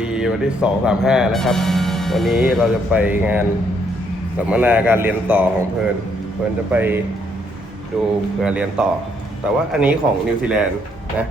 วัสดีวันที่สองสามห้านะครับ วันนี้เราจะไปงานสัมมนาการเรียนต่อของเพลินเพลินจะไปดูเผื่อเรียนต่อ แต่ว่าอันนี้ของนิวซีแลนด์นะ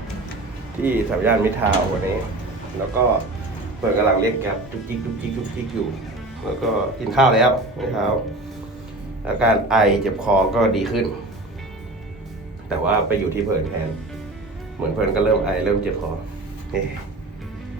ที่สามย่านมิทาววันนี้ แล้วก็เปิดกำลังเรียกแก๊บจุกจิกจุกจิกจุกจิกอยู่ แล้วก็กินข้าวแล้วเมื่อเช้าอาการไอเจ็บคอก็ดีขึ้น แต่ว่าไปอยู่ที่เพลินแทน เหมือนเพลินก็เริ่มไอเริ่มเจ็บคอ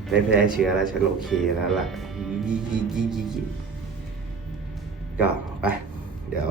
ได้แพ้เชื้อแล้วฉันโอเคแล้วล่ะยี่ยี่ยี่ยี่ยี่ก็ไป เดี๋ยว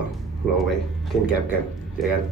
ลงไปขึ้นแก๊บกัน เจอกัน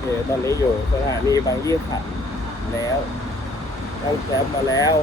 เตอนนี้อยู่สถานีบางยี่ขันแล้วตั้งแก๊บมาแล้ว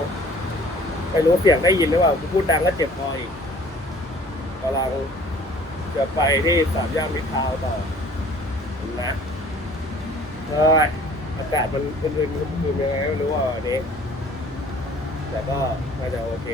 ไม่รู้เสียงได้ยินหรือเปล่ากูพูดดังก็เจ็บคออีกกำลังจะไปที่สามย่านมิตรทาวน์ต่อนะเฮ้ยอากาศมันคืนคืนคืนยังไงไม่รู้อะวันนี้ แต่ก็น่าจะโอเค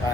ไป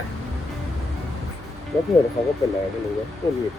แล้วเพื่อนเขาก็เป็นอะไรไม่รู้ว่าพูดผิด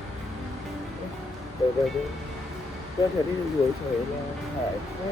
เออเออเพื่อนเธอที่อยู่เฉยๆมาถ่ายไม่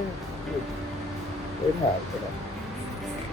ไม่ถามกันนะ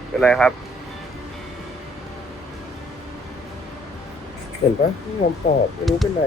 เป็นไรครับ เห็นปะไม่ยอมตอบไม่รู้เป็นไหน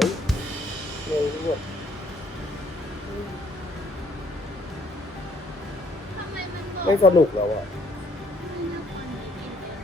งงไปห ไมมันบอกไม่สนุกแล้วอะไม่น่าควรมีกินเลย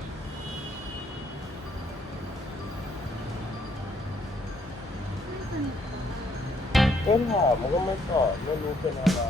ไม่สนุกก็ถามมันก็ไม่ตอบไม่รู้เป็นอะไร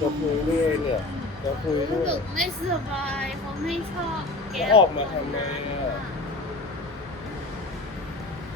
จะคุยด้วยเนี่ยจะคุยเขาด้วยบอกไม่สบายเขาไม่ชอบแก้แล้วออกมาทำไมอะ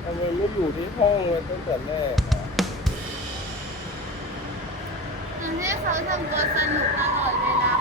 ทำไมไม่อยู่ที่ห้องเลยตั้งแต่แรกอะตอนที่เขาทำตัวสนุกตลอดเวลา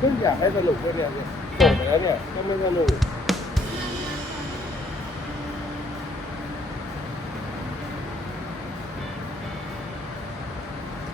ก็อยากให้สนุกด้วยเนี่ยส่งไปแล้วเนี่ยก็ไม่สนุก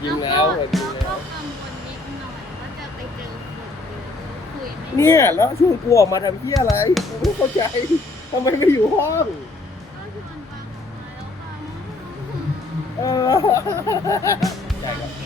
ยิ้มแล้วแล้เห็วนยิ้มก็แล้ว กังวลนิดหน่อยว่าจะไปเจอคนเยอะคุยไม่เนี่ย แล้วชวนกูออกมาทำที่อะไรกูไม่เข้าใจทำไมไม่อยู่ห้อง ก็ชวนฟังออกมาแล้วฟัง เออเสียงดัง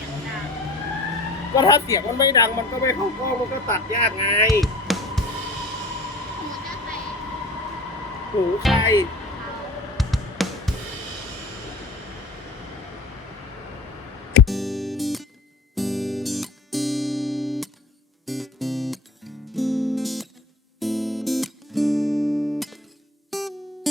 ก็ถ้าเสียงมันไม่ดังมันก็ไม่เข้ากล้องมันก็ตัดยากไง หูใคร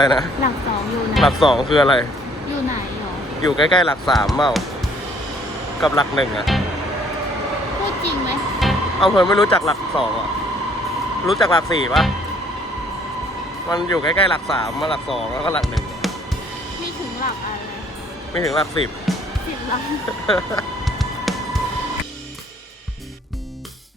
อะไรนะ หลักสองอยู่ไหนหลักสองคืออะไร อยู่ไหนหรอ อยู่ใกล้ๆหลักสามเปล่ากับหลักหนึ่งอะพูดจริงไหมเอาเพิ่นไม่รู้จักหลักสองอะรู้จักหลักสี่ปะมันอยู่ใกล้ๆหลักสามมาหลักสองแล้วก็หลักหนึ่งไม่ถึงหลักอะไร ไม่ถึงหลักสิบ สิบหลัก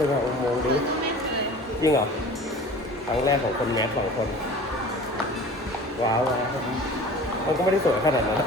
ไม่เคยมาอุโมงค์นี้ก็ไม่เคยจริงเหรอครั้งแรกของคนแมสสองคน ว้าวว้าวมันก็ไม่ได้สวยขนาดนั้น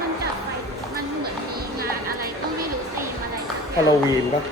มันจับไปมันเหมือนมีงานอะไรต้องไม่รู้ตีมอะไรสักฮาโลวีนปะ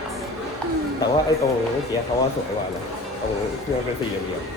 อืมแต่ว่าไอ้ตรงเมื่อกี้เขาว่าสวยกว่าเลยตรงที่มันเป็นสี่เหลี่ยมๆ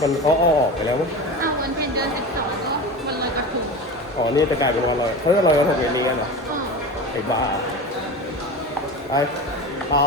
มันเขาเอาออกไปแล้วมั้งอ้าววันเพ็ญเดือนสิบสองก็วันลอยกระทงอ๋อ นี่จะกลายเป็นวันลอยเขาจะลอยกระทงในนี้กันเหรออ๋อ ไอ้บ้าไปต่อ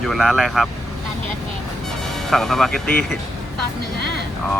อยู่ร้านอะไรครับ ร้านเนื้อแท้สั่งสปาเกตตี้ซอสเนื้อ อ๋อ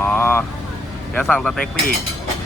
เดี๋ยวสั่งสเต็กไปอีกทำลายนะ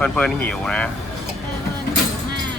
เพื่อนๆหิวนะเออหิวมาก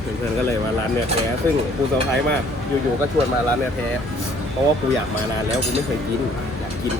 เพื่อนๆก็เลยมาร้านเนื้อแท้ซึ่งกูเซอร์ไพรส์มาก อยู่ๆก็ชวนมาร้านเนื้อแท้ เพราะว่ากูอยากมานานแล้วกูไม่เคยกินอยากกิน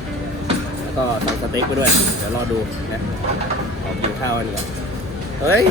แล้วก็สั่งสเต็กไปด้วย เดี๋ยวรอดูนะขอกินข้าวอันนี้ก่อนเฮ้ย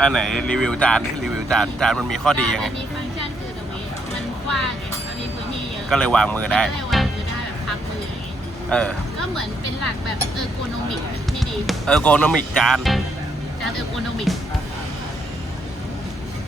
อันไหนรีวิวจานรีวิวจานจานมันมีข้อดียังไงอันนี้ฟังก์ชันคือตรงนี้ มันกว้างไงมันมีพื้นที่เยอะ ก็เลยวางมือได้ ก็เลยวาง เออ ก็เหมือนเป็นหลักแบบเออร์โกนมิกที่ดีเออร์โกนมิกจาน จานเออร์โกนมิก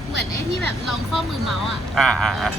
เหมือนไอ้ที่แบบรองข้อมือเมาส์อะอ่าอ่าเออ่าอ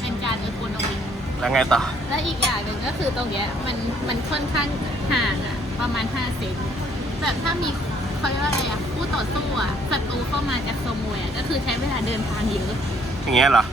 เป็นจานเออร์โกนมิก แล้วไงต่อ และอีกอย่างหนึ่งก็คือตรงเนี้ยมันมันค่อนข้างห่างอะประมาณ5เซนแบบถ้ามีเขาเรียกว่าอะไรอะคู่ต่อสู้อะศัตรูเข้ามาจะขโมยอะก็คือใช้เวลาเดินทางเยอะ อย่างเงี้ยเหรอ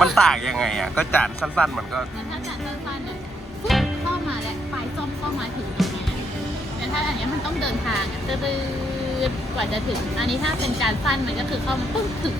มันต่างยังไงอะ ก็จานสั้นๆ มันก็ แต่ถ้าจัดสั้นๆเนี่ยปุ๊บเข้ามาแล้วปลายส้มเข้ามาถึงตรงเนี้ยแต่ถ้าอันเนี้ยมันต้องเดินทางอะตืดๆกว่าจะถึง อันนี้ถ้าเป็นจานสั้นมันก็คือเข้ามาปุ๊บถึง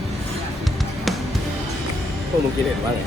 พวกมึงคิดเห็นว่าไง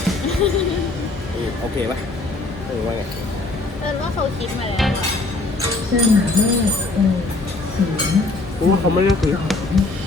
อืมโอเคปะพวกมึงว่าไงเอินว่าเขาคิดมาแล้วอะเสื้อหมายเลขเอศูนย์กูว่าเขาไม่ได้ซื้อ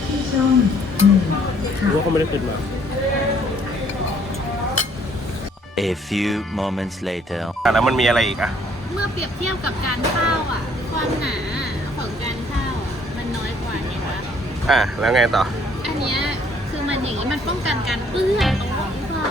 ที่ช่องหนึ่งกูค่ะ ว่าเขาไม่ได้ขึ้นมา A few moments later. อะแล้วมันมีอะไรอีกอะ เมื่อเปรียบเทียบกับจานข้าวอะ ความหนาของจานข้าวอะมันน้อยกว่าเห็นปะอะแล้วไงต่อ อันเนี้ยคือมันอย่างนี้มันป้องกันการเปื้อนโต๊ะหรือเปล่า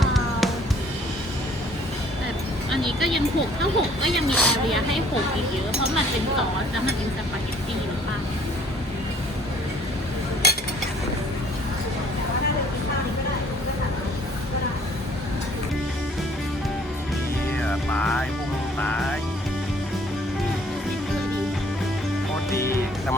แต่อันนี้ก็ยังหกถ้าหกก็ยังมีแอเรียให้หกอีกเยอะ เพราะมันเป็นซอสแล้วมันเป็นสปาเกตตี้หรือเ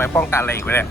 ทำไมป้องกันอะไรอีกวะเนี่ย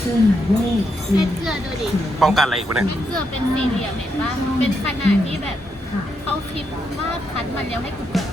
เสื้อหมายเลขเม็สี่ดเกลือดูดิ ป้องกันอะไรอีกวะเนี่ย เม็ดเกลือเป็นสี่เหลี่ยมเห็นปะเป็นขนาดที่แบบค่ะเขาคิดว่าคัดมันแล้วให้กูเปิด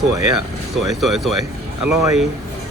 สวยอะ สวยสวยสวยอร่อย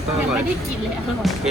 ต้องอยังร่อยไม่ได้กินเลยอร่อย โอเค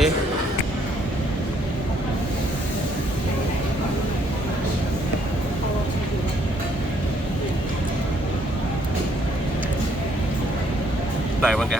ไหนบ้างแก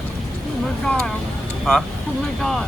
ไม่ชอบ ฮะ คุณไม่ ชอบ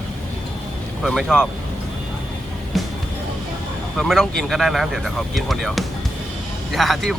เพื่อนไม่ชอบเพื่อนไม่ต้องกินก็ได้นะเดี๋ยวแต่เขากินคนเดียว อย่าที่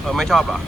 เพื่อนไม่ชอบเหรอ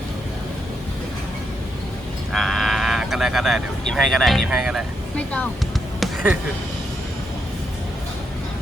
อ่าก็ได้ก็ได้เดี๋ยวกินให้ก็ได้กินให้ก็ได้ ไม่ต้อง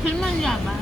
ทิ้งมันหยาบอะ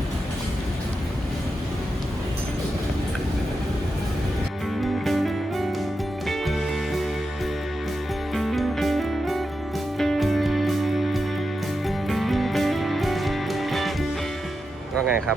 ไงครับ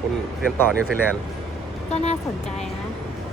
คุณเรียนต่อนิวซีแลนด์ก็น่าสนใจนะ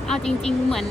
เอาจริง ๆ เหมือน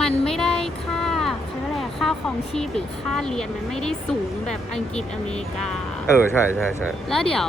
มันไม่ได้ค่าเขาเรียกอะไรอะค่าครองชีพหรือค่าเรียนมันไม่ได้สูงแบบอังกฤษอเมริกา เออใช่ใช่ใช่แล้วเดี๋ยว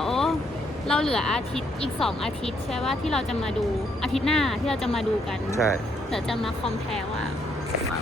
เราเหลืออาทิตย์อีกสองอาทิตย์ใช่ว่าที่เราจะมาดูอาทิตย์หน้าที่เราจะมาดูกันใช่เดี๋ยวจะมาคอมเพลว่า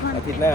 มันอาทิตย์หน้า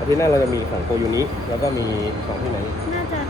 อาทิตย์หน้าเราจะมีของโกยูนิแล้วก็มีของที่ไหนน่าจะของ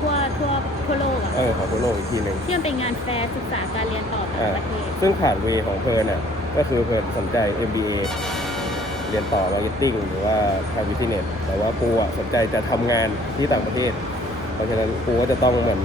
ทั่วทั่วทั่วโลกอะเออของทั่วโลกอีกทีหนึ่ง ที่มันเป็นงานแฟร์ศึกษาการเรียนต่อต่างอ่าประเทศ ซึ่งผ่านเวของเพลินอะก็คือเพลินสนใจ MBA เรียนต่อ Marketing หรือว่าทาง Business แต่ว่ากูอะสนใจจะทำงานที่ต่างประเทศ เพราะฉะนั้นกูก็จะต้องเหมือน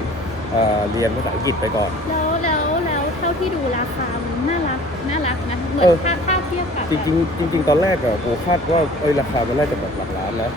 เอ่อเรียนภาษาอังกฤษไปก่อน แล้วแล้วแล้วเท่าที่ดูราคามันน่ารักน่ารักนะเหมือเอนอถ้าถ้าเทียบกับจริงๆจริง ๆ ตอนแรกอะกูคาดว่าเอ้ยราคามันน่าจะแบบหลักล้านนะ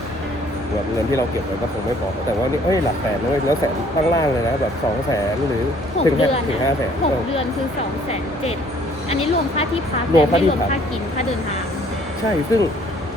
แบบเงินที่เราเก็บไว้ก็คงไม่พอแต่ว่านี่เอ้ยหลักแสนนะเว้ยแล้วแสนข้างล่างเลยนะแบบสองแสนหรือหกถึงเดือนถึงห้าแสนหกเดือนคือสองแสนเจ็ดอันนี้รวมค่าที่พักรวมแต่ค่าที่ไม่รวมพักค่ากินค่าเดินทาง ใช่ซึ่ง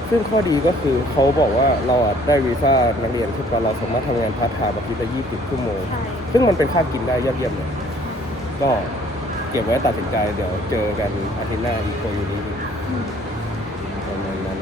ซึ่งข้อดีก็คือเขาบอกว่าเราอะได้วีซ่านักเรียนใช่ปะเราสามารถทำงานพาร์ทไทม์อาทิตย์ละยี่สิบชั่วโมงใช่ซึ่งมันเป็นค่ากินได้ยอดเยี่ยมเลยก็เก็บไว้ตัดสินใจเดี๋ยวเจอกันอาทิตย์หน้าอีกตัวอยู่นี้อืมประมาณนั้น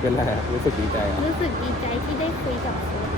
เป็นไรอะรู้สึกดีใจอะรู้สึกดีใจที่ได้คุยกับคน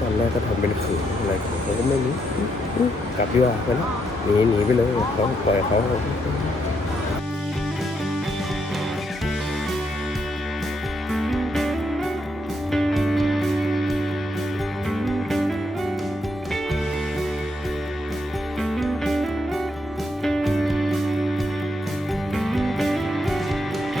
ตอนแรกก็ทำเป็นเขืนอะไรของเขาก็ไม่รู้กลับดีกว่าไปแล้วหนีหนีไปเลยเขาปล่อยเขา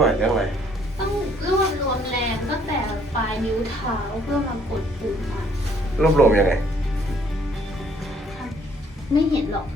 หมายเรื่องอะไรต้องรวบรวมแรงตั้งแต่ปลายนิ้วเท้าเพื่อมากดปุ่มอะรวบรวมยังไง ไม่เห็นหรอก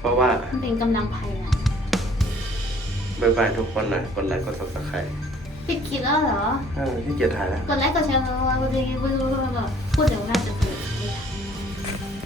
เพราะว่ามันเป็นกำลังภายในบายบายทุกคนหน่อยกดไลค์กดซับสไครต์ปิดคลิปแล้วเหรอเออที่เกียรถ่ายแล้วกดไลค์กดแชร์มาว่าพูดพูดเดี๋ยวน่าจะเปิดไม่ทั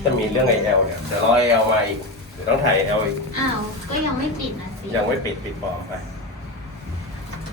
นจะมีเรื่องไอเอลเนี่ยเดี๋ยวรอไอเอลมาอีกเดี๋ยวต้องถ่ายเอลอีกอ้าวก็ยังไม่ปิดนะสิยังไม่ปิดปิดบอกไป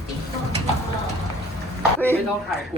ปิดก่อนปิดก่อนไม่ต้องถ่ายกู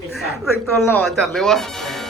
ไอ้สัตว์แต่งตัวหล่อจัดเลยวะ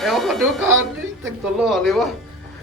เอลขอดูก่อนแต่งตัวหล่อเลยวะ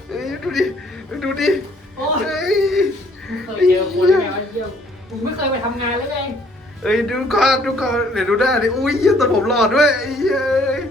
เอ้ยดูดิดูดิโอ้ยเอ้ยเคยเจอคนไงวะเยี่ยมมึงไม่เคยไปทำงานแล้วไงเอ้ยดูก่อนดูก่อนเดี๋ยวดูหน้าดิอุ้ยเหี้ยแต่ผมหล่อด้วยไอ้เหี้ยเอ้ย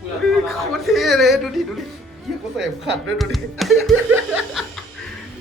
กูอยากเฮ้ยทำโคอะไรตรเท่เลยดูดิดูดิเหี้ยเขาใส่เข็มขัดด้วยดูดิ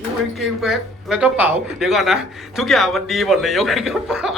มึงเกงแบ็คแล้วกระเป๋า เดี๋ยวก่อนนะ ทุกอย่างมันดีหมดเลยยกเว้นกระเป๋า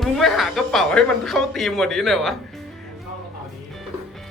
มึงไม่หากระเป๋าให้มันเข้าธีมกว่านี้หน่อยวะเข้ากระเป๋านี้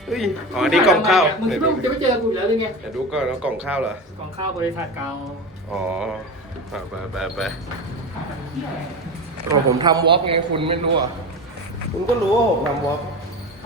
เฮ้ยอ๋อนี่กล่องข้าวมึงคิดว่ามึงจะไม่เจอกูอยู่แล้วหรือไงเดี๋ยวดูก่อนแล้วกล่องข้าวเหรอกล่องข้าวบริษัทเก่าอ๋อไปไปไปไปอ๋อผมทำวอล์กไงคุณไม่รู้อะคุณก็รู้ว่าผมทำวอล์ก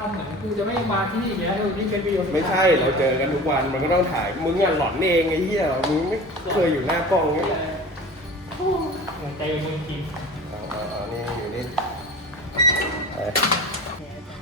ทำเหมือนกูจะไม่มาที่นี่เนี่ยนี่เป็นประโยชน์ไม่ใช่เราเจอกันทุกวันมันก็ต้องถ่ายมึงอะหลอนเองไอ้เหี้ยมึงไม่เคยอยู่หน้ากล้องไงหัวใจมึงจริงเอาเอาเอานี่อยู่นี่ไป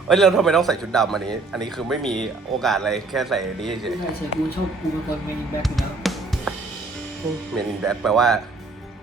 เอ้ยแล้วทำไมต้องใส่ชุดดำอันนี้ อันนี้คือไม่มีโอกาสอะไรแค่ใส่อันนี้เฉยใช่ใช่กูชอบกูเป็นคนเมนิแบ็คอยู่แล้วเมนินแบ็คแปลว่า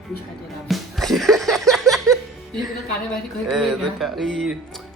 ผู้ชายใจดำนี่เป็นต้องการได้ไหมที่เคยเอคุอยแล้วนะก็เอ้ย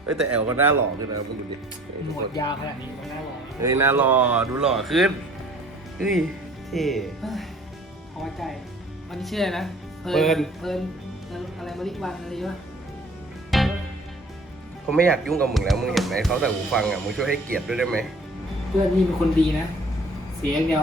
เอ้ยแต่แอลก็หน้าหล่อขึ้นนะมึงดูดิหนวดยาวขนาดนี้มันน่าหล่อเฮ้ยหน้าหล่อดูหล่อขึ้นเฮ้ยเท่ เฮ้ยพอใจ มันนี่ชื่ออะไรนะเพิร์นเพิร์นอะไรมาริวันอะไรวะเขาไม่อยากยุ่งกับมึงแล้วมึงเห็นไหมเขาแต่หูฟังอะมึงช่วยให้เกียรติด้วยได้ไหมเพื่อนนี่เป็นคนดีนะ เสียอย่างเดียว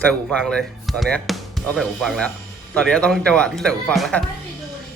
ใส่หูฟังเลย ตอนเนี้ยต้องใส่หูฟังแล้ว ตอนเนี้ยต้องจังหวะที่ใส่หูฟังแล้ว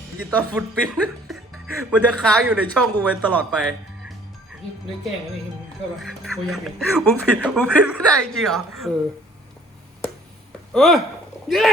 ดิจิตอลฟุตปิ้น มันจะค้างอยู่ในช่องกูไปตลอดไปนี่ไม่แกล้งเลยก็แบบโอ้ยยังผิดมึงผิดมึงผิดไม่ได้จริงเหรอเออเออเย้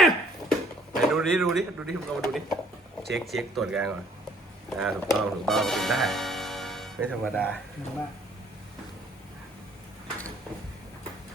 ไหนดูดิดูดิดูดิมึงเอามาดูดิเช็คเช็คตรวจงานก่อนอ่าถูกต้องถูกต้องถูกได้ไม่ธรรมดาหนึ่งมาก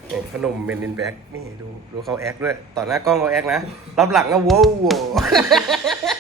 เนี่ยขนมเมนินแบ็กนี่ดูดูเขาแอคด้วย ต่อหน้ากล้องเขาแอคนะ รับหลังก็ว้าวว้าวเหนื่อย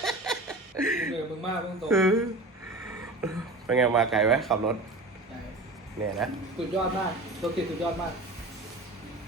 มึงมากมึงตรงเออเป็นไงมาไกลไหมขับรถใช่เนี่ยนะสุดยอดมากโลเคสุดยอดมาก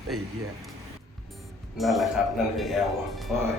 ไอ้เหี้ยนั่นแหละครับ นั่นคือแอลโอ้ย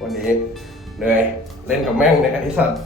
วันนี้เหนื่อยเล่นกับแม่งเนี่ยไอ้สัตว์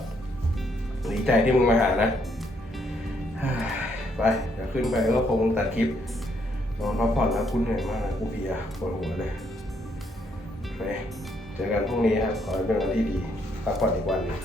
ดีใจที่มึงมาหานะ ไปเดี๋ยวขึ้นไปก็คงตัดคลิปนอนพักผ่อนแล้วกูเหนื่อยมากนะกูเพลียปวดหัวเลยโอเคเจอกันพรุ่งนี้ครับ ขอให้เป็นวันที่ดีพักผ่อนอีกวันหนึง